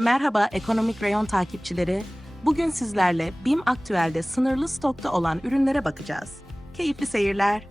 Merhaba ekonomik reyon takipçileri. Bugün sizlerle BİM Aktüel'de sınırlı stokta olan ürünlere bakacağız. Keyifli seyirler.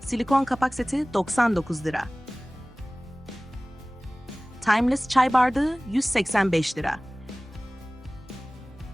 Silikon kapak seti 99 lira. Timeless çay bardağı 185 lira.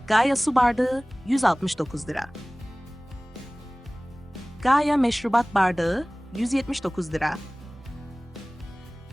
Gaia su bardağı 169 lira. Gaia meşrubat bardağı 179 lira.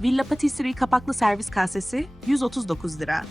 Villa Patisserie kapaklı servis kasesi 139 lira.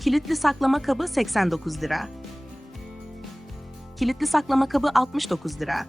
Kilitli saklama kabı 89 lira. Kilitli saklama kabı 69 lira.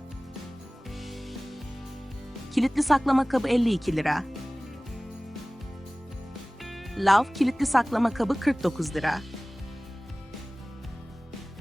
Kilitli saklama kabı 52 lira. Lav kilitli saklama kabı 49 lira.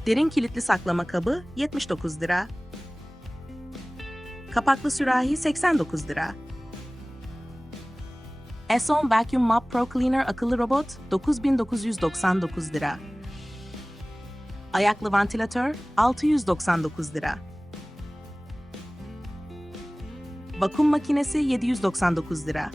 Derin kilitli saklama kabı 79 lira. Kapaklı sürahi 89 lira. Eson Vacuum Mop Pro Cleaner akıllı robot 9999 lira. Ayaklı vantilatör 699 lira. Vakum makinesi 799 lira.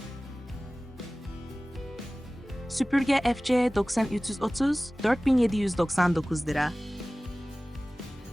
Süpürge FC 9330 4799 lira.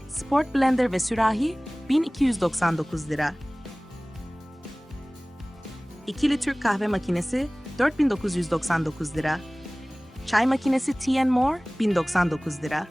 Sport blender ve sürahi 1299 lira. 2'li Türk kahve makinesi 4999 lira. Çay makinesi TN More 1099 lira.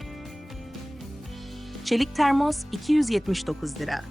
Çelik termos 279 lira.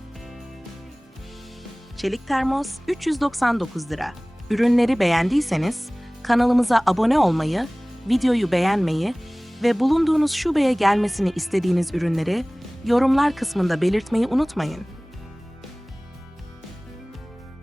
Çelik termos 399 lira. Ürünleri beğendiyseniz kanalımıza abone olmayı, videoyu beğenmeyi ve bulunduğunuz şubeye gelmesini istediğiniz ürünleri yorumlar kısmında belirtmeyi unutmayın.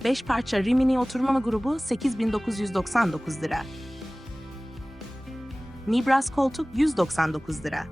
5 parça Rimini oturma grubu 8999 lira. Nibras koltuk 199 lira.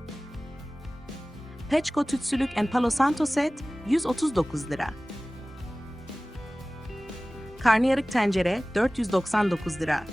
Peçko tütsülük en Palo Santo set 139 lira. Karnıyarık tencere 499 lira.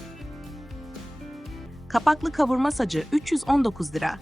Kapaklı kavurma sacı 319 lira.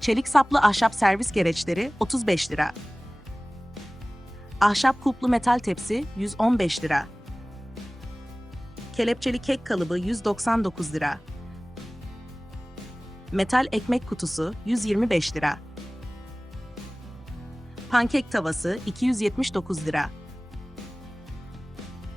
Çelik saplı ahşap servis gereçleri 35 lira. Ahşap kuplu metal tepsi 115 lira. Kelepçeli kek kalıbı 199 lira. Metal ekmek kutusu 125 lira. Pankek tavası 279 lira.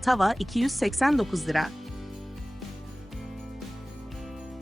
Tava 289 lira.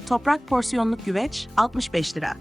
Toprak porsiyonluk güveç 65 lira.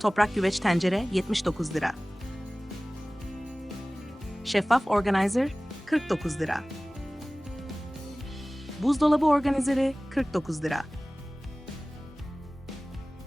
Toprak güveç tencere 79 lira. Şeffaf organizer 49 lira. Buzdolabı organizeri 49 lira.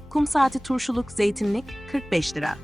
Kum saati turşuluk zeytinlik 45 lira.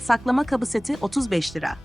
Saklama kabı seti 35 lira.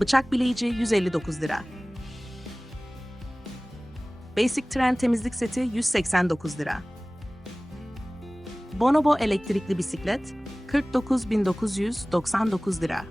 Bıçak bileyici 159 lira. Basic Trend temizlik seti 189 lira. Bonobo elektrikli bisiklet 49.999 lira.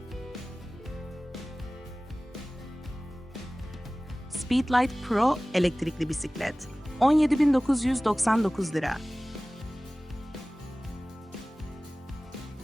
Speedlight Pro elektrikli bisiklet 17.999 lira.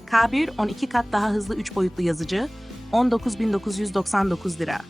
K1 12 kat daha hızlı 3 boyutlu yazıcı 19.999 lira.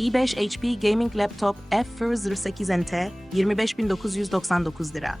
i5 HP Gaming Laptop F08 NT 25.999 lira.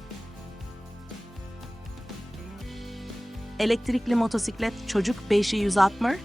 Elektrikli motosiklet çocuk 5'i 160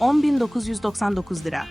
10.999 lira.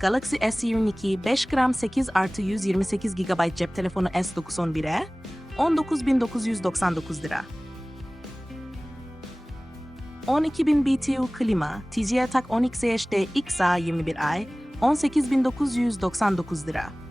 Galaxy S22 5 gram 8 artı 128 GB cep telefonu S911'e 19.999 lira. 12.000 BTU klima, TCL Tak 10X HD XA 21i 18.999 lira.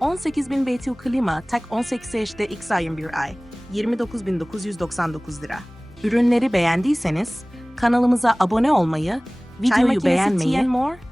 18.000 BTU klima Tak 18 HD XA 21i 29.999 lira. Ürünleri beğendiyseniz kanalımıza abone olmayı, videoyu beğenmeyi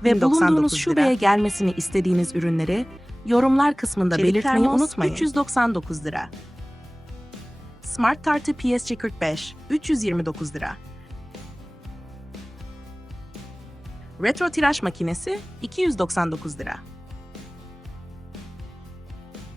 ve 1099 bulunduğunuz lira. şubeye gelmesini istediğiniz ürünleri yorumlar kısmında Çelik belirtmeyi unutmayın. 399 lira. Smart Tartı PSG 45 329 lira. Retro tiraj makinesi 299 lira.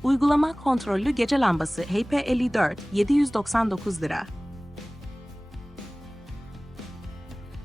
Uygulama kontrollü gece lambası HP54 799 lira.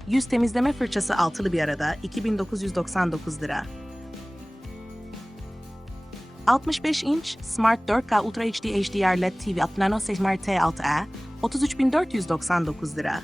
Yüz temizleme fırçası altılı bir arada 2999 lira. 65 inç Smart 4K Ultra HD HDR LED TV 60 Nano Smart T6e 33.499 lira.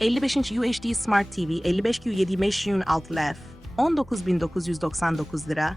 55 inç UHD Smart TV 55Q7 Mesh Yun Alt Left 19999 lira.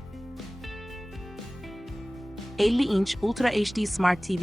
50 inç Ultra HD Smart TV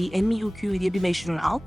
25 Yun Alt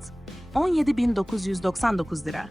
17999 lira.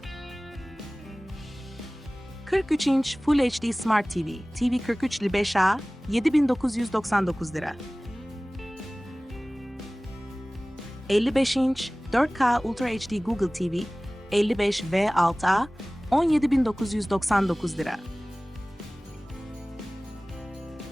43 inç Full HD Smart TV, TV 43 5A 7999 lira. 55 inç 4K Ultra HD Google TV 55 V6A 17999 lira.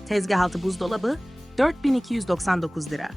Tezgah altı buzdolabı 4299 lira.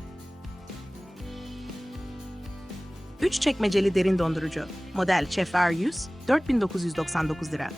3 çekmeceli derin dondurucu model Chef R100 4999 lira.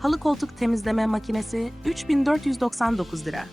Halı koltuk temizleme makinesi 3499 lira.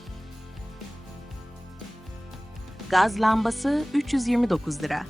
Gaz lambası 329 lira.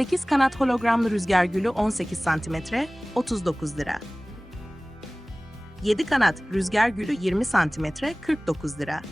8 kanat hologramlı rüzgar gülü 18 cm 39 lira. 7 kanat rüzgar gülü 20 cm 49 lira.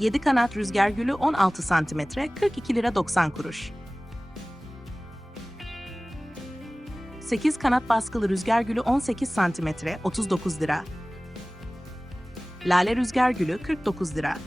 7 kanat rüzgar gülü 16 cm 42 lira 90 kuruş. 8 kanat baskılı rüzgar gülü 18 cm 39 lira. Lale rüzgar gülü 49 lira.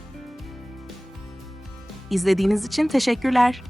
İzlediğiniz için teşekkürler.